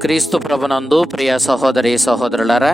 క్రీస్తు ప్రభునందు ప్రియ సహోదరి సహోదరులారా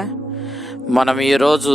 మనం ఈరోజు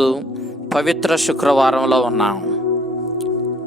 పవిత్ర శుక్రవారంలో ఉన్నాం.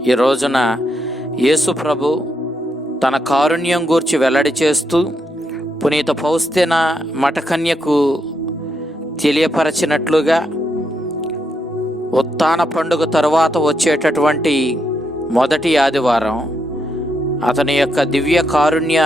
ఈ రోజున యేసు ప్రభు తన కారుణ్యం గూర్చి వెల్లడి చేస్తూ పునీత పౌస్తెన మఠకన్యకు తెలియపరచినట్లుగా ఉత్తాన పండుగ తరువాత వచ్చేటటువంటి మొదటి ఆదివారం అతని యొక్క దివ్య కారుణ్య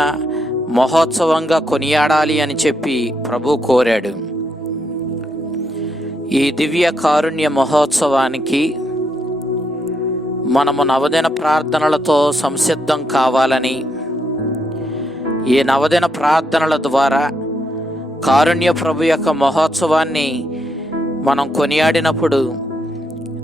మహోత్సవంగా కొనియాడాలి అని చెప్పి ప్రభు కోరాడు. ఈ దివ్య కారుణ్య మహోత్సవానికి మనము నవదిన ప్రార్థనలతో సంసిద్ధం కావాలని ఈ నవదిన ప్రార్థనల ద్వారా కారుణ్య ప్రభు యొక్క మహోత్సవాన్ని మనం కొనియాడినప్పుడు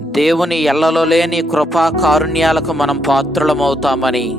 దేవుని ఎల్లలో లేని కృపా కారుణ్యాలకు మనం పాత్రులమవుతామని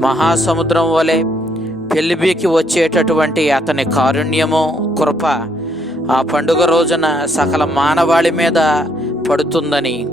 మహాసముద్రం వలె పెళ్ళిబీకి వచ్చేటటువంటి అతని కారుణ్యము కృప ఆ పండుగ రోజున సకల మానవాళి మీద పడుతుందని.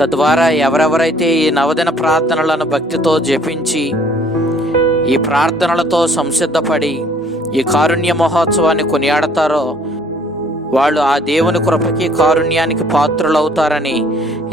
తద్వారా ఎవరెవరైతే ఈ నవదిన ప్రార్థనలను భక్తితో జపించి ఈ ప్రార్థనలతో సంసిద్ధపడి ఈ కారుణ్య మహోత్సవాన్ని కొనియాడతారో వాళ్ళు ఆ దేవుని కృపకి కారుణ్యానికి పాత్రులవుతారని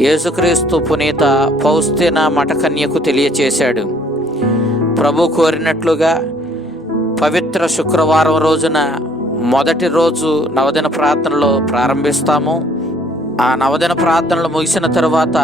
యేసుక్రీస్తు పునీత పౌస్తేన మఠకన్యకు తెలియచేశాడు. ప్రభు కోరినట్లుగా పవిత్ర శుక్రవారం రోజున మొదటి రోజు నవదిన ప్రార్థనలో ప్రారంభిస్తాము. ఆ నవదిన ప్రార్థనలు ముగిసిన తరువాత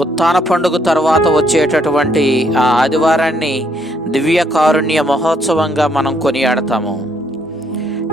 ఉత్థాన పండుగ తర్వాత వచ్చేటటువంటి ఆ ఆదివారాన్ని దివ్య కారుణ్య మహోత్సవంగా మనం కొనియాడతాము.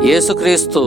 యేసుక్రీస్తు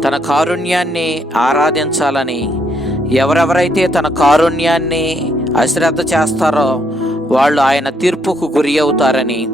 తన కారుణ్యాన్ని ఆరాధించాలని ఎవరెవరైతే తన కారుణ్యాన్ని అశ్రద్ధ చేస్తారో వాళ్ళు ఆయన తీర్పుకు గురి అవుతారని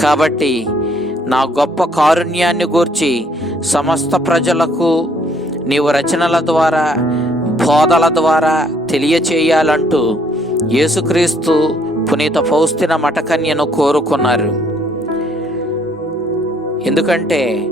కాబట్టి నా గొప్ప కారుణ్యాన్ని గూర్చి సమస్త ప్రజలకు నీవు రచనల ద్వారా బోధల ద్వారా తెలియచేయాలంటూ యేసుక్రీస్తు పునీత పౌస్తిన మఠకన్యను కోరుకున్నారు. ఎందుకంటే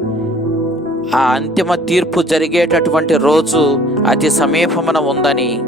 ఆ అంతిమ తీర్పు జరిగేటటువంటి రోజు అతి సమీపమున ఉందని.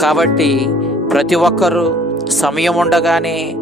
కాబట్టి ప్రతి ఒక్కరూ సమయం ఉండగానే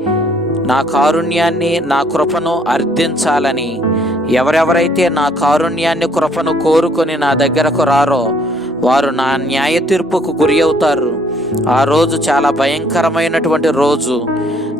నా కారుణ్యాన్ని నా కృపను అర్థించాలని. ఎవరెవరైతే నా కారుణ్యాన్ని కృపను కోరుకొని నా దగ్గరకు రారో వారు నా న్యాయ తీర్పుకు గురి అవుతారు. ఆ రోజు చాలా భయంకరమైనటువంటి రోజు.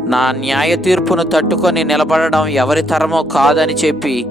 నా న్యాయ తీర్పును తట్టుకొని నిలబడడం ఎవరి తరమో కాదని చెప్పి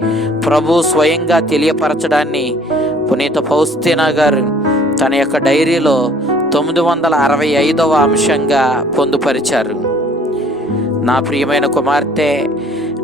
ప్రభు స్వయంగా తెలియపరచడాన్ని పునీత పౌస్తీనా గారు తన యొక్క డైరీలో తొమ్మిది వందల అరవై ఐదవ అంశంగా పొందుపరిచారు. నా ప్రియమైన కుమార్తె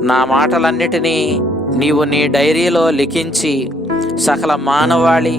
నా మాటలన్నిటినీ నీవు నీ డైరీలో లిఖించి సకల మానవాళి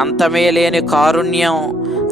అంతమే లేని కారుణ్యం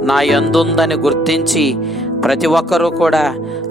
నా ఎందుందని గుర్తించి ప్రతి ఒక్కరూ కూడా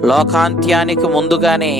లోకాంత్యానికి ముందుగానే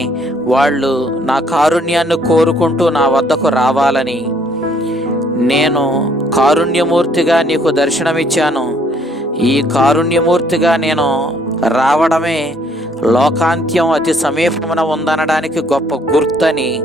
వాళ్ళు నా కారుణ్యాన్ని కోరుకుంటూ నా వద్దకు రావాలని. నేను కారుణ్యమూర్తిగా నీకు దర్శనమిచ్చాను. ఈ కారుణ్యమూర్తిగా నేను రావడమే లోకాంత్యం అతి సమీపమున ఉందనడానికి గొప్ప గుర్తని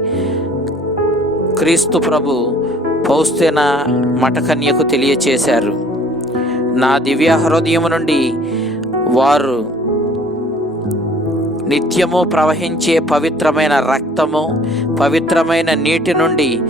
క్రీస్తు ప్రభు పౌస్తేన మఠకన్యకు తెలియచేశారు. నా దివ్య హృదయం నుండి వారు నిత్యము ప్రవహించే పవిత్రమైన రక్తము పవిత్రమైన నీటి నుండి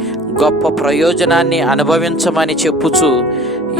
గొప్ప ప్రయోజనాన్ని అనుభవించమని చెప్పుచు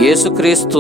యేసుక్రీస్తు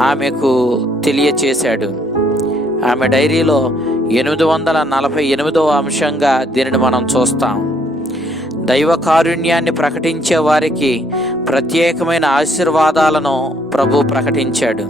ఆమెకు తెలియచేశాడు. ఆమె డైరీలో ఎనిమిది వందల నలభై ఎనిమిదవ అంశంగా దీనిని మనం చూస్తాం. దైవ కారుణ్యాన్ని ప్రకటించే వారికి ప్రత్యేకమైన ఆశీర్వాదాలను ప్రభు ప్రకటించాడు.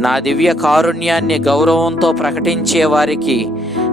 నా దివ్య కారుణ్యాన్ని గౌరవంతో ప్రకటించే వారికి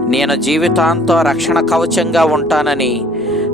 నేను జీవితాంతం రక్షణ కవచంగా ఉంటానని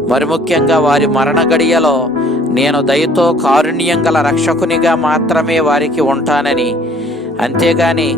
మరి ముఖ్యంగా వారి మరణ గడియలో నేను దయతో కారుణ్యం గల రక్షకునిగా మాత్రమే వారికి ఉంటానని అంతేగాని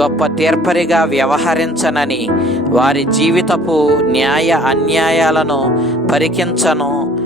గొప్ప తీర్పరిగా వ్యవహరించనని వారి జీవితపు న్యాయ అన్యాయాలను పరికించను.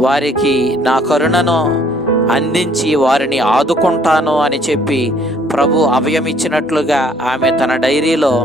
వారికి నా కరుణను అందించి వారిని ఆదుకుంటాను అని చెప్పి ప్రభు అభయమిచ్చినట్లుగా ఆమె తన డైరీలో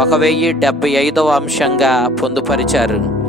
ఒక వెయ్యి డెబ్బై ఐదవ అంశంగా పొందుపరిచారు.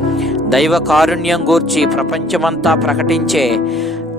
దైవ కారుణ్యం గూర్చి ప్రపంచమంతా ప్రకటించే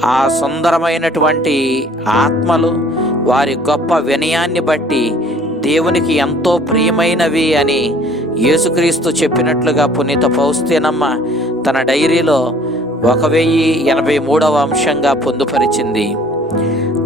ఆ సుందరమైనటువంటి ఆత్మలు వారి గొప్ప వినయాన్ని బట్టి దేవునికి ఎంతో ప్రియమైనవి అని యేసుక్రీస్తు చెప్పినట్లుగా పునీత పౌస్తేనమ్మ తన డైరీలో ఒక వెయ్యి ఎనభై మూడవ అంశంగా పొందుపరిచింది.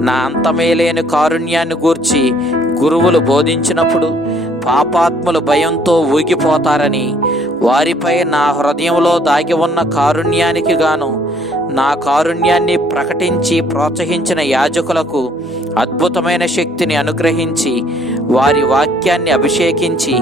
నా అంతమేలేని కారుణ్యాన్ని గూర్చి గురువులు బోధించినప్పుడు పాపాత్ములు భయంతో ఊగిపోతారని వారిపై నా హృదయంలో దాగి ఉన్న కారుణ్యానికి గాను నా కారుణ్యాన్ని ప్రకటించి ప్రోత్సహించిన యాజకులకు అద్భుతమైన శక్తిని అనుగ్రహించి వారి వాక్యాన్ని అభిషేకించి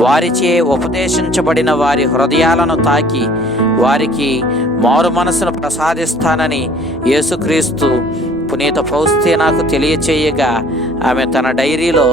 వారిచే ఉపదేశించబడిన వారి హృదయాలను తాకి వారికి మారు మనసును ప్రసాదిస్తానని యేసుక్రీస్తు పునీత ఫౌస్తీనాకు తెలియచేయగా ఆమె తన డైరీలో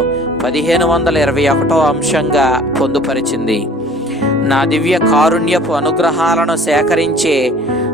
పదిహేను వందల ఇరవై ఒకటో అంశంగా పొందుపరిచింది. నా దివ్య కారుణ్యపు అనుగ్రహాలను సేకరించే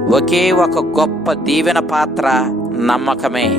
ఒకే ఒక గొప్ప దీవెన పాత్ర నమ్మకమే.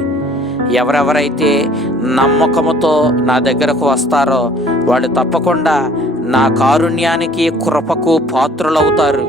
ఎవరెవరైతే నమ్మకముతో నా దగ్గరకు వస్తారో వాళ్ళు తప్పకుండా నా కారుణ్యానికి కృపకు పాత్రులవుతారు.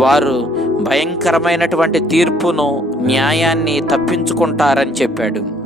వారు భయంకరమైనటువంటి తీర్పును న్యాయాన్ని తప్పించుకుంటారని చెప్పాడు.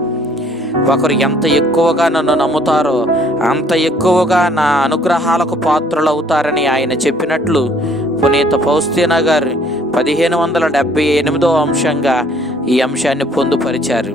ఒకరు ఎంత ఎక్కువగా నన్ను నమ్ముతారో అంత ఎక్కువగా నా అనుగ్రహాలకు పాత్రలవుతారని ఆయన చెప్పినట్లు పునీత పౌస్తీనా గారు పదిహేను వందల డెబ్బై ఎనిమిదో అంశంగా ఈ అంశాన్ని పొందుపరిచారు.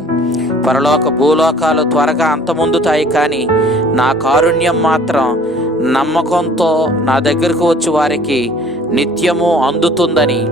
పరలోక భూలోకాలు త్వరగా అంతమొందుతాయి కానీ నా కారుణ్యం మాత్రం నమ్మకంతో నా దగ్గరకు వచ్చి వారికి నిత్యము అందుతుందని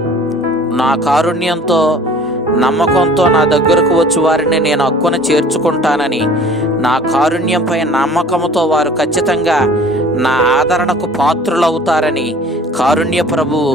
నా కారుణ్యంతో నమ్మకంతో నా దగ్గరకు వచ్చి వారిని నేను హక్కున చేర్చుకుంటానని నా కారుణ్యంపై నమ్మకంతో వారు ఖచ్చితంగా నా ఆదరణకు పాత్రులవుతారని కారుణ్య ప్రభువు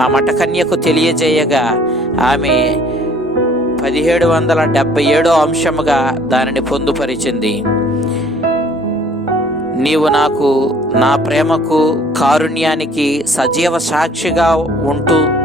ఆ మఠకన్యకు తెలియజేయగా ఆమె పదిహేడు వందల డెబ్బై ఏడో అంశముగా దానిని పొందుపరిచింది. నీవు నాకు నా ప్రేమకు కారుణ్యానికి సజీవ సాక్షిగా ఉంటూ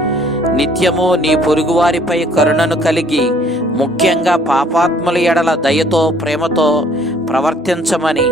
నిత్యము నీ పొరుగువారిపై కరుణను కలిగి ముఖ్యంగా పాపాత్ముల ఎడల దయతో ప్రేమతో ప్రవర్తించమని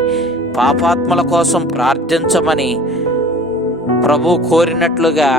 పాపాత్ముల కోసం ప్రార్థించమని ప్రభు కోరినట్లుగా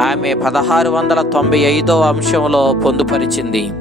ఆమె పదహారు వందల తొంభై ఐదో అంశంలో పొందుపరిచింది.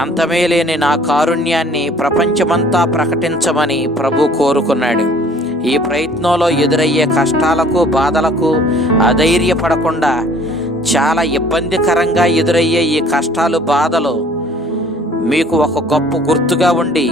అంతమే లేని నా కారుణ్యాన్ని ప్రపంచమంతా ప్రకటించమని ప్రభు కోరుకున్నాడు. ఈ ప్రయత్నంలో ఎదురయ్యే కష్టాలకు బాధలకు అధైర్యపడకుండా చాలా ఇబ్బందికరంగా ఎదురయ్యే ఈ కష్టాలు బాధలు మీకు ఒక గొప్ప గుర్తుగా ఉండి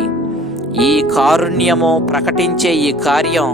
ఈ కారుణ్యము ప్రకటించే ఈ కార్యం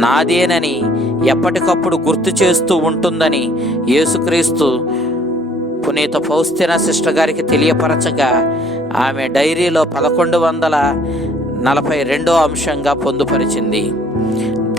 నాదేనని ఎప్పటికప్పుడు గుర్తు చేస్తూ ఉంటుందని యేసుక్రీస్తు పునీత పౌస్తిన సిస్టర్ గారికి తెలియపరచగా ఆమె డైరీలో పదకొండు వందల నలభై రెండో అంశంగా పొందుపరిచింది.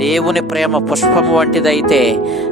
దేవుని ప్రేమ పుష్పము వంటిదైతే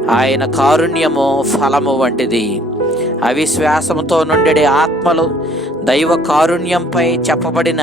ఆయన కారుణ్యము ఫలము వంటిది. అవిశ్వాసముతో నుండి ఆత్మలు దైవ కారుణ్యంపై చెప్పబడిన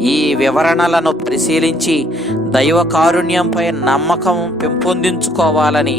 ఈ వివరణలను పరిశీలించి దైవ కారుణ్యంపై నమ్మకం పెంపొందించుకోవాలని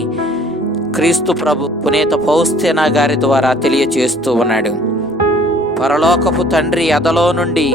క్రీస్తు ప్రభు పునీత పౌస్తేనా గారి ద్వారా తెలియచేస్తూ ఉన్నాడు. పరలోకపు తండ్రి ఎదలో నుండి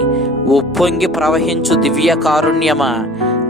ఉప్పొంగి ప్రవహించు దివ్య కారుణ్యమా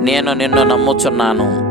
నేను నిన్ను నమ్ముచున్నాను.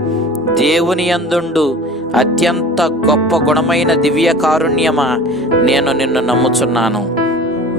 దేవుని అందుండు అత్యంత గొప్ప గుణమైన దివ్య కారుణ్యమా నేను నిన్ను నమ్ముచున్నాను.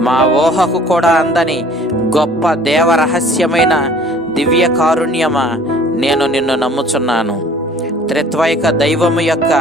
మా ఊహకు కూడా అందని గొప్ప దేవరహస్యమైన దివ్య కారుణ్యమా నేను నిన్ను నమ్ముచున్నాను. త్రిత్వైక దైవము యొక్క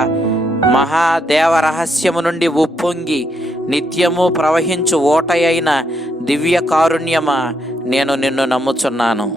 మహాదేవ రహస్యము నుండి ఉప్పొంగి నిత్యము ప్రవహించు ఓటయైన దివ్య కారుణ్యమా నేను నిన్ను నమ్ముచున్నాను.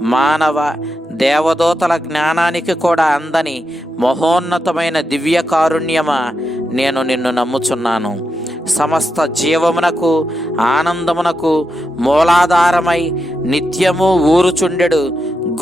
మానవ దేవదూతల జ్ఞానానికి కూడా అందని మహోన్నతమైన దివ్య కారుణ్యమా నేను నిన్ను నమ్ముచున్నాను. సమస్త జీవమునకు ఆనందమునకు మూలాధారమై నిత్యము ఊరుచుండెడు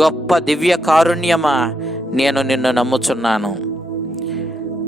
గొప్ప దివ్య కారుణ్యమా నేను నిన్ను నమ్ముచున్నాను.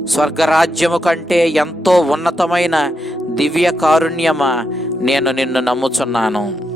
స్వర్గరాజ్యము కంటే ఎంతో ఉన్నతమైన దివ్య కారుణ్యమా నేను నిన్ను నమ్ముచున్నాను.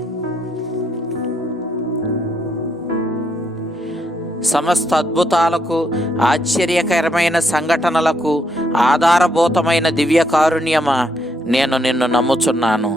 సమస్త అద్భుతాలకు ఆశ్చర్యకరమైన సంఘటనలకు ఆధారభూతమైన దివ్య కారుణ్యమా నేను నిన్ను నమ్ముచున్నాను.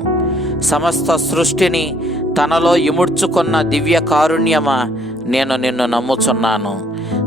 సమస్త సృష్టిని తనలో ఇముడ్చుకున్న దివ్య కారుణ్యమా నేను నిన్ను నమ్ముచున్నాను.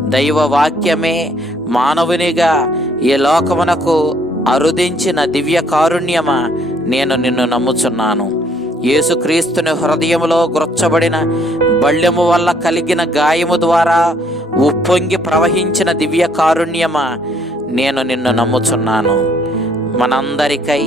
దైవ వాక్యమే మానవునిగా ఈ లోకమునకు అరుదించిన దివ్య కారుణ్యమా నేను నిన్ను నమ్ముచున్నాను. యేసుక్రీస్తుని హృదయంలో గుర్చబడిన బళ్ళెము వల్ల కలిగిన గాయము ద్వారా ఉప్పొంగి ప్రవహించిన దివ్య కారుణ్యమా? నేను నిన్ను నమ్ముచున్నాను. మనందరికై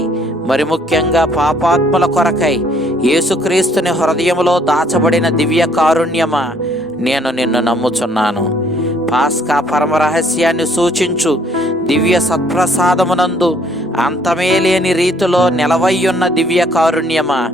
మరి ముఖ్యంగా పాపాత్మల కొరకై యేసుక్రీస్తుని హృదయంలో దాచబడిన దివ్య కారుణ్యమా? నేను నిన్ను నమ్ముచున్నాను. పాస్కా పరమ రహస్యాన్ని సూచించు. దివ్య సత్ప్రసాదమునందు అంతమే లేని రీతిలో నిలవయ్యున్న దివ్య కారుణ్యమా?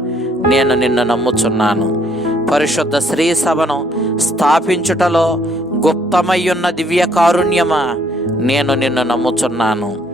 నేను నిన్ను నమ్ముచున్నాను. పరిశుద్ధ శ్రీ సభను స్థాపించుటలో గుప్తమయ్యున్న దివ్య కారుణ్యమా నేను నిన్ను నమ్ముచున్నాను.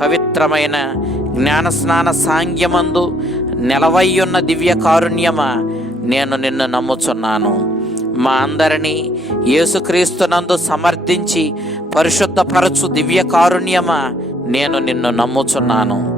పవిత్రమైన జ్ఞానస్నాన సాంగ్యమందు నిలవయ్యున్న దివ్య కారుణ్యమా నేను నిన్ను నమ్ముచున్నాను. మా అందరినీ యేసుక్రీస్తునందు సమర్థించి పరిశుద్ధపరచు దివ్య కారుణ్యమా నేను నిన్ను నమ్ముచున్నాను.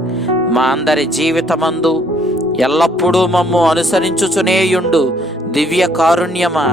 మా అందరి జీవితమందు ఎల్లప్పుడూ మమ్ము అనుసరించుచునేయుండు. దివ్య కారుణ్యమా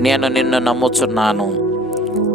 నేను నిన్ను నమ్ముచున్నాను.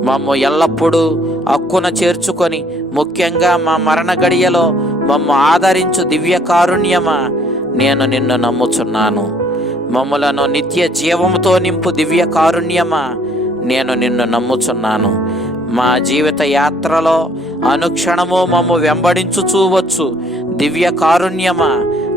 మమ్ము ఎల్లప్పుడూ హక్కున చేర్చుకొని ముఖ్యంగా మా మరణ గడియలో మమ్ము ఆదరించు దివ్య కారుణ్యమా నేను నిన్ను నమ్ముచున్నాను. మమ్ములను నిత్య జీవముతో నింపు దివ్య కారుణ్యమా నేను నిన్ను నమ్ముచున్నాను. మా జీవిత యాత్రలో అనుక్షణము మమ్ము వెంబడించుచూవచ్చు. దివ్య కారుణ్యమా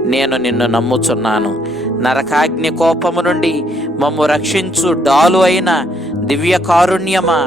నేను నిన్ను నమ్ముచున్నాను. నరకాగ్ని కోపము నుండి మమ్ము రక్షించు డాలు అయిన దివ్య కారుణ్యమా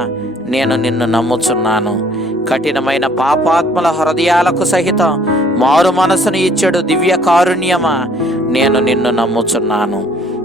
నేను నిన్ను నమ్ముచున్నాను. కఠినమైన పాపాత్మల హృదయాలకు సహితం మారు మనసును ఇచ్చాడు దివ్య కారుణ్యమా నేను నిన్ను నమ్ముచున్నాను.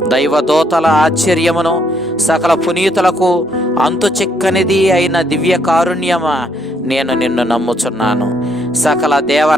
దైవదూతల ఆశ్చర్యమును సకల పునీతులకు అంతు చిక్కనిది అయిన దివ్య కారుణ్యమా నేను నిన్ను నమ్ముచున్నాను. సకల దేవ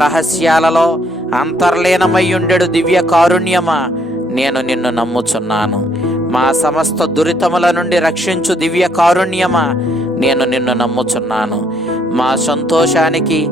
అంతర్లీనమై ఉండెడు దివ్య కారుణ్యమా? నేను నిన్ను నమ్ముచున్నాను. మా సమస్త దురితముల నుండి రక్షించు దివ్య కారుణ్యమా? నేను నిన్ను నమ్ముచున్నాను. మా సంతోషానికి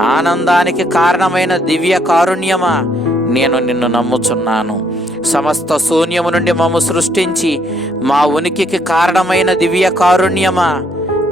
ఆనందానికి కారణమైన దివ్య కారుణ్యమా? నేను నిన్ను నమ్ముచున్నాను. సమస్త శూన్యము నుండి మమ్ము సృష్టించి మా ఉనికికి కారణమైన దివ్య కారుణ్యమా?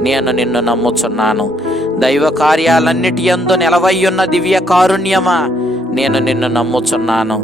నేను నిన్ను నమ్ముచున్నాను. దైవ కార్యాలన్నిటి ఎందు నిలవయ్యున్న దివ్య కారుణ్యమా? నేను నిన్ను నమ్ముచున్నాను.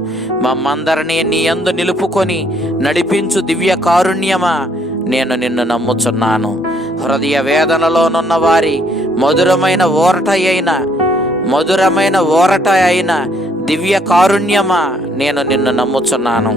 మమ్మందరినీ నీ ఎందు నిలుపుకొని నడిపించు దివ్య కారుణ్యమా నేను నిన్ను నమ్ముచున్నాను. హృదయ వేదనలోనున్న వారి మధురమైన ఓరట అయిన మధురమైన ఓరట అయిన దివ్య కారుణ్యమా నేను నిన్ను నమ్ముచున్నాను.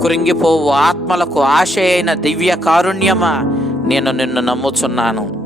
కురింగిపోవు ఆత్మలకు ఆశ అయిన దివ్య కారుణ్యమా నేను నిన్ను నమ్ముచున్నాను.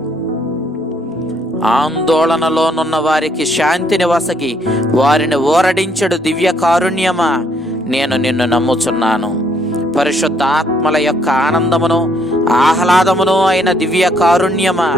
ఆందోళనలోనున్న వారికి శాంతిని వసగి వారిని ఓరడించడు దివ్య కారుణ్యమా? నేను నిన్ను నమ్ముచున్నాను. పరిశుద్ధ ఆత్మల యొక్క ఆనందమును ఆహ్లాదమును అయిన దివ్య కారుణ్యమా?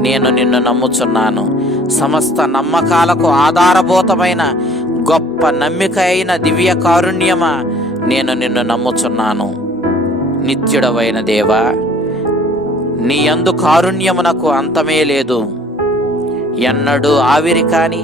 నేను నిన్ను నమ్ముచున్నాను. సమస్త నమ్మకాలకు ఆధారభూతమైన గొప్ప నమ్మిక అయిన దివ్య కారుణ్యమా? నేను నిన్ను నమ్ముచున్నాను. నిత్యుడవైన దేవా నీ అందు కారుణ్యమునకు అంతమే లేదు. ఎన్నడూ ఆవిరి కాని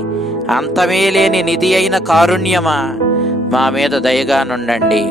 అంతమే లేని నిధి అయిన కారుణ్యమా? మా మీద దయగా నుండండి.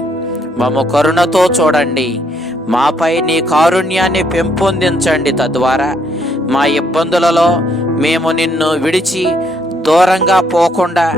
మమ్ము కరుణతో చూడండి. మాపై నీ కారుణ్యాన్ని పెంపొందించండి తద్వారా మా ఇబ్బందులలో మేము నిన్ను విడిచి దూరంగా పోకుండా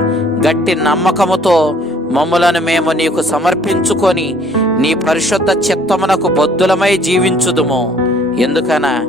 గట్టి నమ్మకముతో మమ్ములను మేము నీకు సమర్పించుకొని నీ పరిశుద్ధ చిత్తమునకు బొద్దులమై జీవించుదుము. ఎందుకన?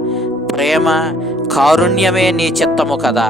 ప్రేమ కారుణ్యమే నీ చిత్తము కదా.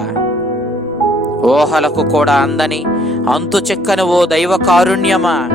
ఊహలకు కూడా అందని అంతు చెక్కని ఓ దైవ కారుణ్యమా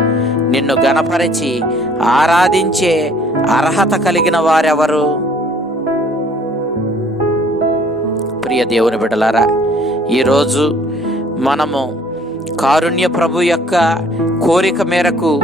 నిన్ను గణపరిచి ఆరాధించే అర్హత కలిగిన వారెవరు? ప్రియ దేవుని బిడలారా ఈరోజు మనము కారుణ్య ప్రభు యొక్క కోరిక మేరకు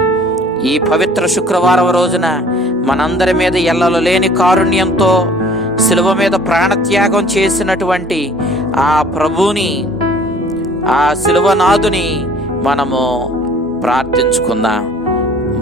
ఈ పవిత్ర శుక్రవారం రోజున మనందరి మీద ఎల్లలు లేని కారుణ్యంతో శిలువ మీద ప్రాణత్యాగం చేసినటువంటి ఆ ప్రభుని ఆ శిలువనాథుని మనము ప్రార్థించుకుందాం.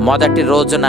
మొదటి రోజున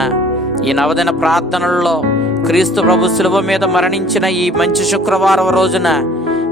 ఈ నవదిన ప్రార్థనల్లో క్రీస్తు ప్రభు శిలువ మీద మరణించిన ఈ మంచి శుక్రవారం రోజున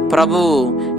ప్రభు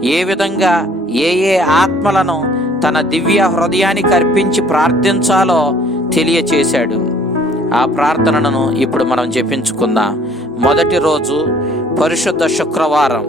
ఏ విధంగా ఏ ఏ ఆత్మలను తన దివ్య హృదయానికి అర్పించి ప్రార్థించాలో తెలియచేశాడు. ఆ ప్రార్థనను ఇప్పుడు మనం జపించుకుందాం. మొదటి రోజు పరిశుద్ధ శుక్రవారం.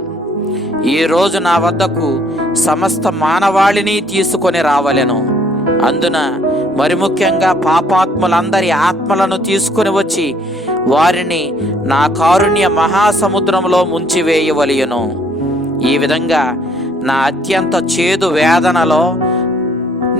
ఈ రోజు నా వద్దకు సమస్త మానవాళిని తీసుకొని రావలెను. అందున మరి ముఖ్యంగా పాపాత్ములందరి ఆత్మలను తీసుకుని వచ్చి వారిని నా కారుణ్య మహాసముద్రంలో ముంచివేయవలయును. ఈ విధంగా నా అత్యంత చేదు వేదనలో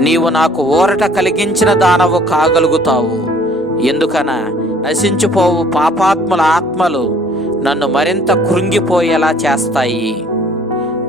నీవు నాకు ఊరట కలిగించిన దానవు కాగలుగుతావు. ఎందుకన నశించిపోవు పాపాత్ముల ఆత్మలు నన్ను మరింత కృంగిపోయేలా చేస్తాయి.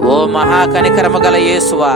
ఓ మహాకనికరము గల యేసువా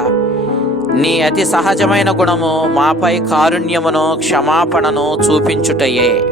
నీ అతి సహజమైన గుణము మాపై కారుణ్యమును క్షమాపణను చూపించుటయే.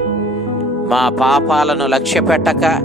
మా పాపాలను లక్ష్యపెట్టక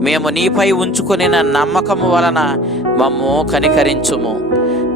మేము నీపై ఉంచుకునిన నమ్మకము వలన మమ్ము కనికరించుము.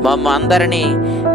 మమ్మ అందరినీ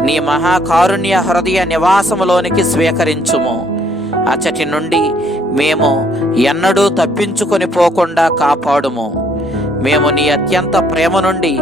నీ మహాకారుణ్య హృదయ నివాసములోనికి స్వీకరించుము. అచ్చటి నుండి మేము ఎన్నడూ తప్పించుకొని పోకుండా కాపాడుము. మేము నీ అత్యంత ప్రేమ నుండి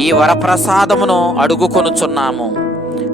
ఈ వరప్రసాదమును అడుగుకొనుచున్నాము.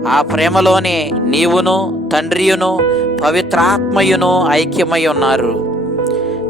ఆ ప్రేమలోనే నీవును తండ్రియును పవిత్రాత్మయును ఐక్యమై ఉన్నారు.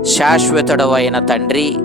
శాశ్వతుడు అయిన తండ్రి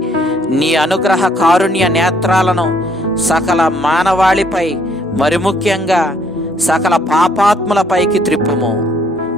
నీ అనుగ్రహ కారుణ్య నేత్రాలను సకల మానవాళిపై మరి ముఖ్యంగా సకల పాపాత్ములపైకి త్రిప్పుము.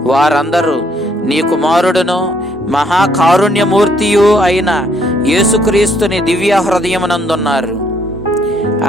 వారందరూ నీ కుమారుడును మహాకారుణ్యమూర్తియు అయిన యేసుక్రీస్తుని దివ్య హృదయమునందున్నారు.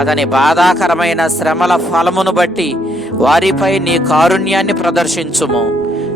అతని బాధాకరమైన శ్రమల ఫలమును బట్టి వారిపై నీ కారుణ్యాన్ని ప్రదర్శించుము.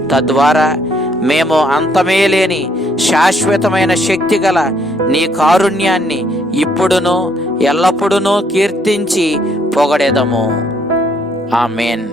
తద్వారా మేము అంతమే లేని శాశ్వతమైన శక్తి గల నీ కారుణ్యాన్ని ఇప్పుడును ఎల్లప్పుడూ కీర్తించి పొగడెదము. ఆమెన్.